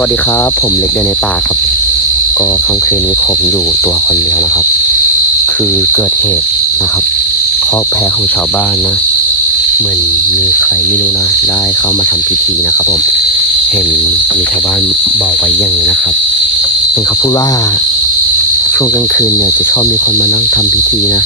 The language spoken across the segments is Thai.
วัสดีครับ ผมเล็กเดินในป่าครับ ก็ค่ำคืนนี้ผมอยู่ตัวคนเดียวนะครับ คือเกิดเหตุนะครับคอกแพะของชาวบ้านนะ เหมือนมีใครไม่รู้นะ ได้เข้ามาทำพิธีนะครับ ผม เห็นมีชาวบ้านบอกไว้อย่างนี้นะครับ เห็นเขาพูดว่าช่วงกลางคืนเนี่ยจะชอบมีคนมานั่งทำพิธีนะ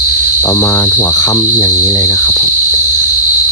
ประมาณหัวค่ำอย่างนี้เลยนะครับ ผม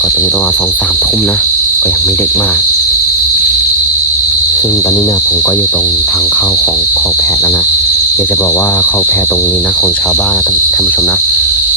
ก็ตอนนี้ประมาณสองสามทุ่มนะ ก็ยังไม่เด็กมาก ซึ่งตอนนี้เนี่ยผมก็อยู่ตรงทางเข้าของคลองแพะแล้วนะอยากจะบอกว่าคลองแพะตรงนี้นะของชาวบ้านนะท่านผู้ชมนะ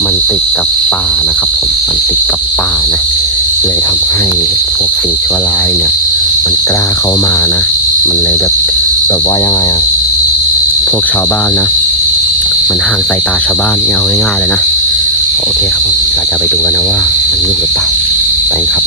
มันติดกับป่านะครับ ผมมันติดกับป่านะเลยทำให้พวกสิ่งชั่วร้ายเนี่ย มันกล้าเข้ามานะ มันเลยแบบแบบว่ายังไงอะพวกชาวบ้านนะ มันห่างสายตาชาวบ้านเนี่ยเอาง่ายๆเลยนะโอเคครับผมเราจะไปดูกันนะว่า มันยุ่งหรือเปล่าไปครับ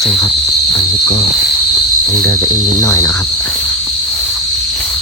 ใช่ครับี้ก็ต้องเดินไปเองนิดหน่อยนะครับ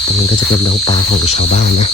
ตรงนี้ก็จะเป็นดงปลาของชาวบ้านนะ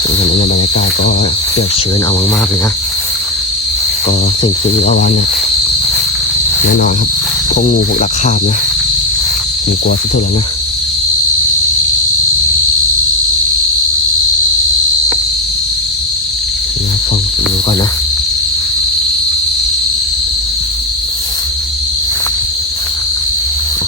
ซึ่งตอนในบรรยากาศก็เปียกชื้นเอามากๆเลยนะ ก็สิ่งที่อยู่เอาไว้เนี่ยแน่นอนครับพวกงูพวกตะขาบนะมีกลัวสุดๆแล้วนะนะฟังดูก่อนนะ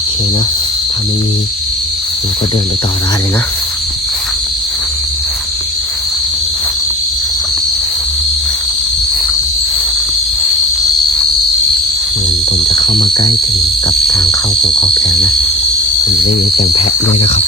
โอ เคนะถ้าไม่มีเราก็เดินไปต่อได้เลยนะเหมือนผมจะเข้ามาใกล้ถึงกับทางเข้าของคอแพนะมันได้ยินเสียงแพะด้วยนะครับ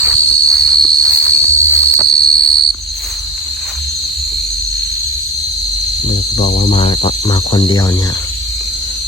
เมื่อบอกว่ามามาคนเดียวเนี่ย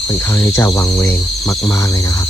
ค่อนข้างที่จะวังเวงมาก ๆ เลยนะครับ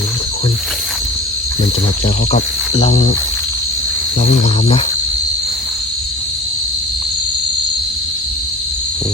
ทุกคน มันจะมาเจอเขากับร่องร่องน้ำนะโอ้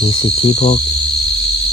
มีสิทธิ์ที่พวก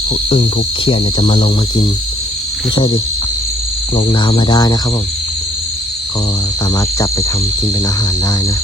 พวกอึ่งพวกเขียดเนี่ยจะมาลงมากิน ไม่ใช่ดิ ลงน้ำมาได้นะครับผม ก็สามารถจับไปทำกินเป็นอาหารได้นะ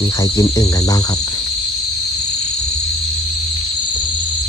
มีใครกินอึ่งกันบ้างครับ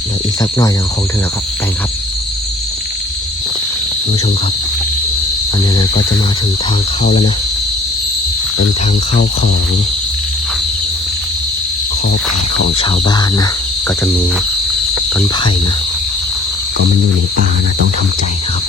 เดี๋ยวอีกสักหน่อยยังคงถึงแล้วครับแปลงครับท่านผู้ชมครับตอนนี้เราก็จะมาถึงทางเข้าแล้วนะ เป็นทางเข้าของคอแพะของชาวบ้านนะ ก็จะมีต้นไผ่นะ ก็มันอยู่ในป่านะ ต้องทำใจนะครับ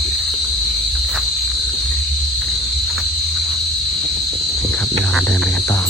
ครับเดี๋ยวเราเดินไปกันต่อ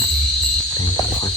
ไปกันทุกคน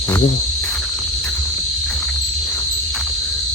โอ้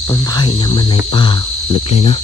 ต้นไผ่เนี่ยมันในป่าลึกเลยนะ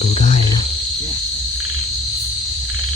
ดูได้นะ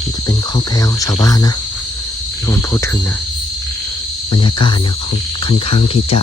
มันจะเป็นข้อแพ้ของชาวบ้านนะที่ผมพูดถึงนะบรรยากาศเนี่ยเขาค่อนข้างที่จะ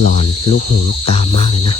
หลอนลูกหูลูกตามากเลยนะ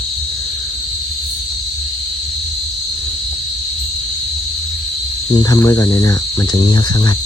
ยิ่งทำมือก่อนเนี่ยนะมันจะเงียบสงัด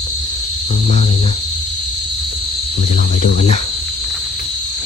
มากๆเลยนะ เราจะลองไปดูกันนะ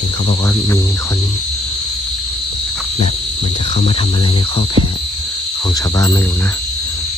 เห็นเขาบอกว่ามีคนแบบมันจะเข้ามาทำอะไรในข้อแพะของชาวบ้านไม่รู้นะ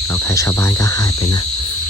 แล้วแพะชาวบ้านก็หายไปนะ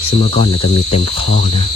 ซึ่งเมื่อก่อนเนี่ยจะมีเต็มคอนะ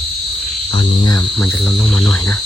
ตอนนี้อะมันจะลดลงมาหน่อยนะ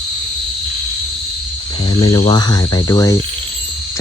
แพะไม่รู้ว่าหายไปด้วย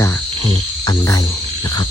จากเหตุอันใดนะครับ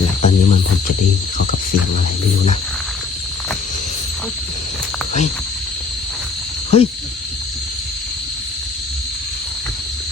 และตอนนี้มันผมจะได้ยินเขากับเสียงอะไรไม่รู้นะ เฮ้ย เฮ้ย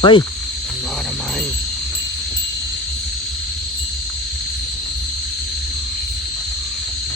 เฮ้ยมาทำไม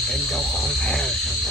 เป็นเจ้าของแพะใช่ไหม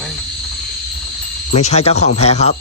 ไม่ใช่เจ้าของแพครับ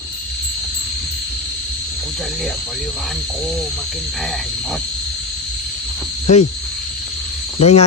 กูจะเรียกบริวารกูมากินแพะให้หมด เฮ้ย ได้ไง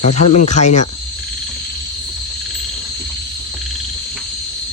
แล้วท่านเป็นใครเนี่ย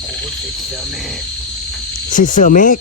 กู ติดเสือแม่สิทธิ์เสือเมฆ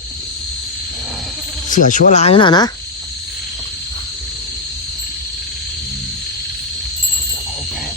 เสือชั่วร้ายนั่นน่ะนะจะเอาแพะ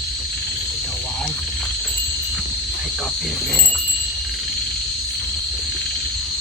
ไปถวายให้กับพี่แม่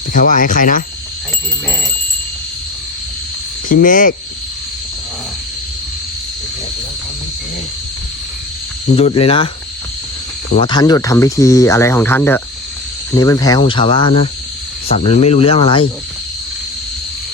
ไปถวายให้ใครนะ ให้พี่แม่พี่เมฆพี่แม่ต้องทำพิธีหยุดเลยนะ ผมว่าท่านหยุดทำพิธีอะไรของท่านเถอะ อันนี้เป็นแพ้ของชาวบ้านนะ สัตว์มันไม่รู้เรื่องอะไร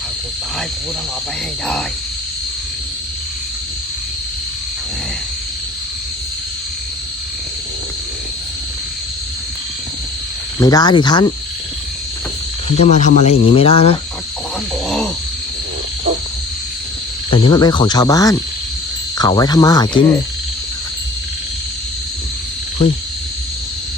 ถ้ากูตายกูต้องเอาไปให้ได้ไม่ได้ดิท่าน ท่านจะมาทำอะไรอย่างนี้ไม่ได้นะกัดขวางกูแต่นี่มันเป็นของชาวบ้าน เขาไว้ทำมาหากิน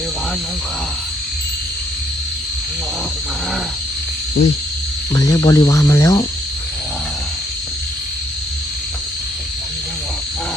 ริวารของข้ามึงออกมาอุ้ยมันเรียกบริวารมาแล้วมันยังออกมา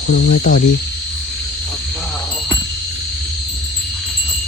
คุณเอาไงต่อดีออกมาเอา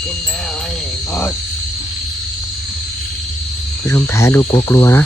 กินแม่ให้หมดผู้ชมแพ้ดูกลัวๆนะ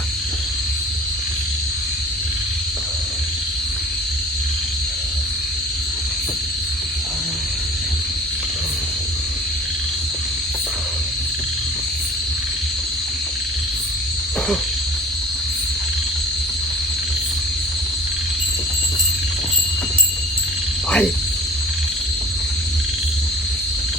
ไป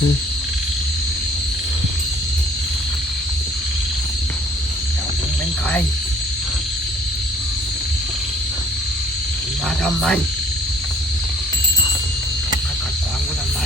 อืมเจ้ามึงเป็นใครมึงมาทำไมมากัดขวางกูทำไม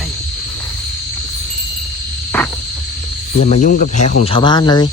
อย่ามายุ่งกับแผลของชาวบ้านเลย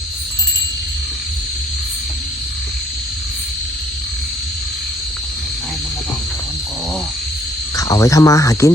ไว้ทำมาหากิน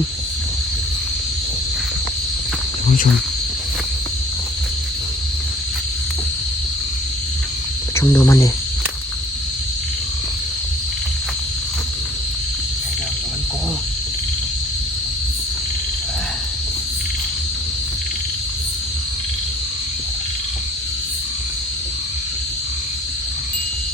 คุณผู้ชมชมดูมันดิ ไอ้เรื่องโดนกู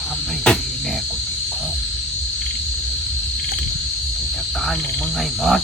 ทำให้ดีแม่กูติดคุกกูจัด การของมึงให้หมด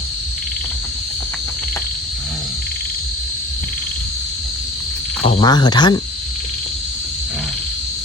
ออกมาเหอะท่าน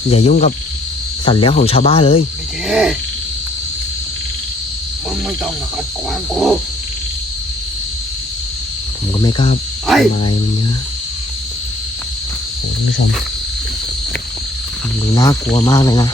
อย่ายุ่งกับสัตว์เลี้ยงของชาวบ้านเลย ไม่ดีมึงไม่ต้องมาขัดขวางกูผมก็ไม่กล้าไอ้ทำอะไรมันเยอะโอ้ท่านผู้ชมมันดูน่ากลัวมากเลยนะ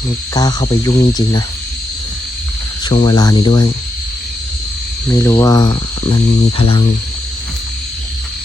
ไม่กล้าเข้าไปยุ่งจริงๆนะ ช่วงเวลานี้ด้วย ไม่รู้ว่ามันมีพลัง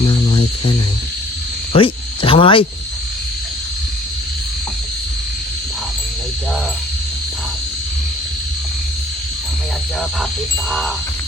มากน้อยแค่ไหน เฮ้ย จะทำอะไรถ้ามึงไม่เจอภาพถ้าไม่อยากเจอภาพปิดตา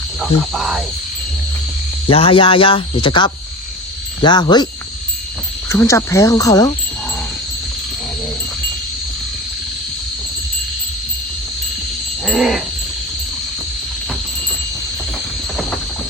มึงก็กลับไปอย่าอย่าอย่าเดี๋ยวจะกลับอย่าเฮ้ยช่วยมันจับแผลของเขาแล้ว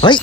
เฮ้ย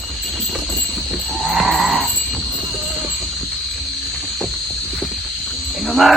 เห็นไหม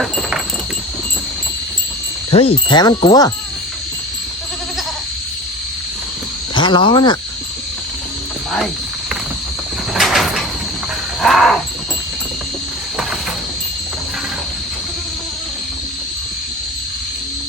เฮ้ยแผลมันกลัวแผลร้องแล้วน่ะไปอ่า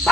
ไป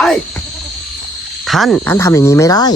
ท่านท่านทำอย่างนี้ไม่ได้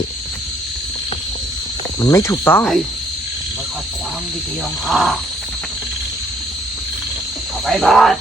มันไม่ถูกต้องไปมาขัดขวางพิธีของข้าเข้าไปบ้าน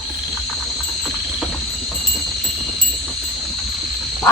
ไป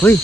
เฮ้ย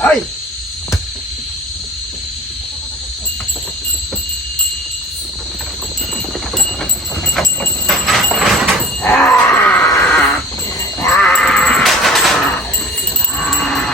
เฮ้ย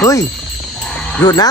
เฮ้ยหยุดนะ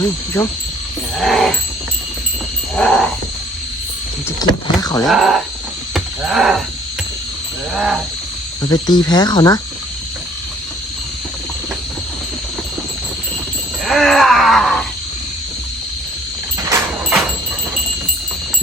เฮ้ยผู้ชมมันจะกินแพ้เขาแล้ว มันไปตีแพ้เขานะ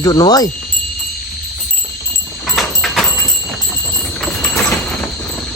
หยุดนะเว้ย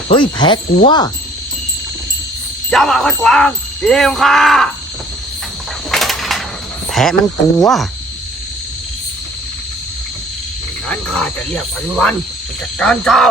เฮ้ยแพ้กลัวอย่ามาขัดขวางพี่ของข้า พ้มันกลัวงั้นข้าจะเรียกปริวันมาจัดการเจ้า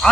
ไป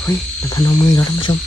เฮ้ยมันพนมมือแล้วท่านผู้ชม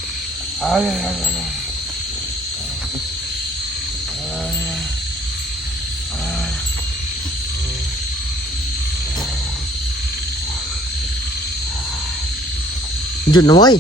หยุดนะเว้ย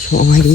โชว์เอาไงดี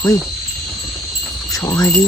เฮ้ยโชว์เอาไงดี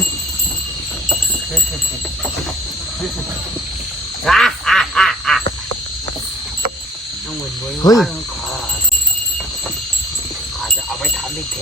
ต้องเหมือนบริเฮ้ย วารของข้าข้าจะเอาไปทำให้แก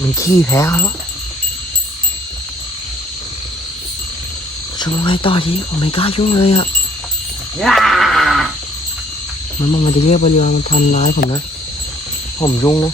มันขี้แพ้แล้วโชว์เอาไงต่อดีผมไม่กล้ายุ่งเลยอะย่ามันบอกมันจะเรียกบริวารมันทำร้ายผมนะ ผมยุ่งนะ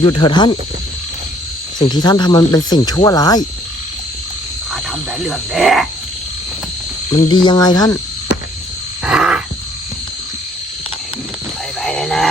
หยุดเถอะท่าน สิ่งที่ท่านทำมันเป็นสิ่งชั่วร้าย ข้าทำแต่เรื่องเด้ มันดียังไงท่านไปไปเลยนะ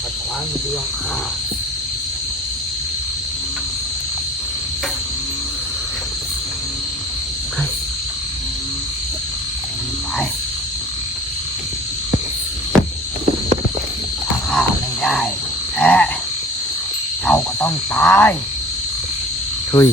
ขัดขวางดีของข้า เฮ้ย ไปถ้าข้าไม่ได้แพ้เจ้าก็ต้องตาย เฮ้ย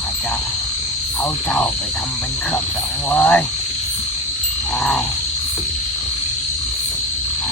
ข้าจะเอาเจ้าไปทำเป็นเครื่องสังเวยไปไป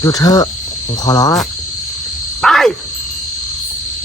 หยุดเถอะผมขอร้องละไป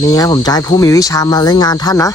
นี่ไงผมจะให้ผู้มีวิชามาเล่นงานท่านนะ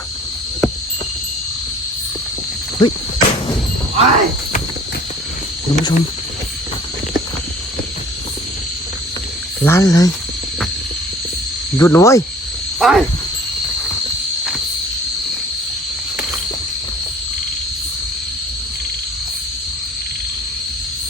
ไป คุณผู้ชมลั่นเลย หยุดนะเว้ยไป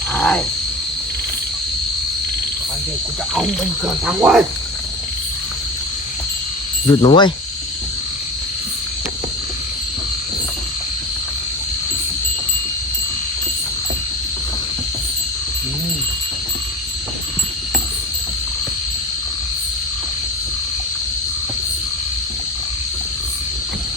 ไปก่อนที่กูจะเอาเป็นเครื่องสังเวยหยุดนะเว้ยไปเฮ้ยหยุดนะเว้ย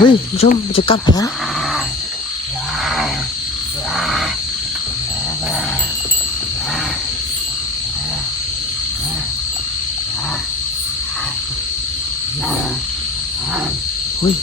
เฮ้ยคุณผู้ชมมันจะกัดแผลแล้ว เฮ้ย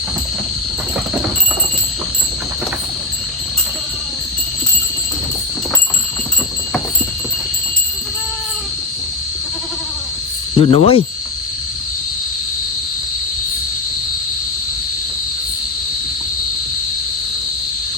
หยุดนะเว้ย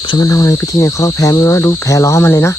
จะมันทำอะไรพิธีในข้อแพ้ไม่รู้ดูแผลล้อมันเลยนะ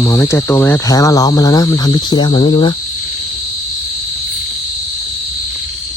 หมอไม่เจอตัวมันแพ้มาล้อมมาแล้วนะ มันทำพิธีแล้วหมอไม่รู้นะ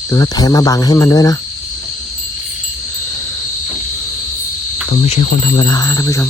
ดูว่าแพ้มาบังให้มันด้วยนะต้องไม่ใช่คนธรรมดาท่านผู้ชม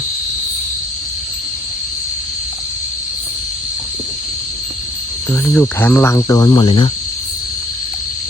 ตัวนี้อยู่แผลมันลังตัวมันหมดเลยนะ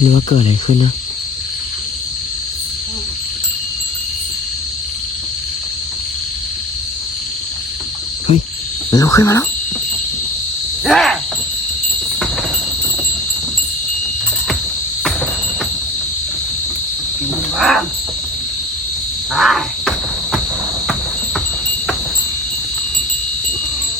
นี่ว่าเกิดอะไรขึ้นเนะ ฮ้ยมันลุกขึ้นมาแล้ว เอ้ยอยู่บ้านตาย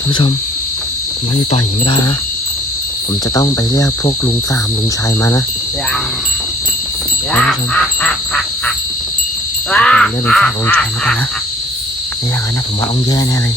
ท่าน ผู้ชม ผมว่าอยู่ต่ออย่างนี้ไม่ได้นะ ผมจะต้องไปเรียกพวกลุงสามลุงชัยมานะอย่าอท่าย่านผู้ชมผมเรียกลุงสามลุงชัยมาก่อนนะไม่อย่างนั้นนะผมว่าต้องแย่แน่เลย